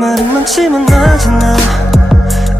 많지만 나잖아.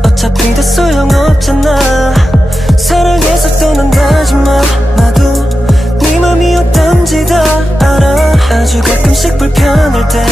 어차피 다 소용없잖아. 사랑해서 떠난다지 마 나도 네 맘이 어떤지 다 알아. 아주 가끔씩 불편할 땐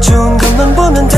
좋은 것만 보면 될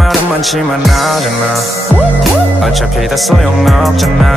말은 많지만 나잖아. 어차피 다 소용없잖아.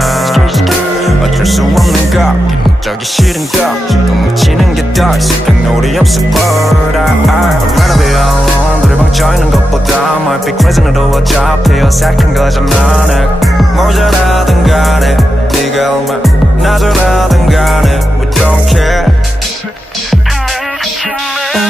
어쩔 수 없는 것 저기 싫은 것또 묻히는 게더 익숙한 우리 없어 But I, I I'd rather be alone 노래방 쪄있는 것보다 Might be crazy로 어차피 어색한 거잖아. 내뭘 잘하든 간에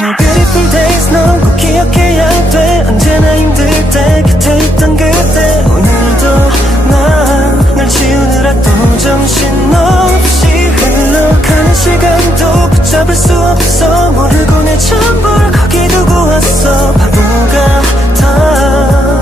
beautiful days 넌 꼭 기억해야 돼. 언제나 힘들 때 곁에 있던 그때 오늘도 난널 지우느라 또 정신없이 흘러가는 시간도 붙잡을 수 없어. 모르고 내 전부를 거기 두고 왔어. 바보 같아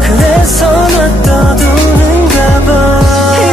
그래서 나 떠도는가 봐.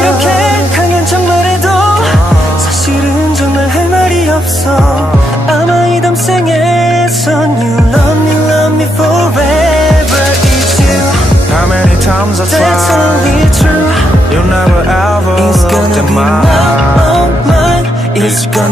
이렇게 강한 척말해도 사실은 정말 할 말이 없어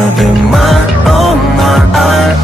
wanna be my, oh my, I.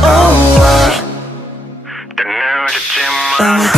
Oh,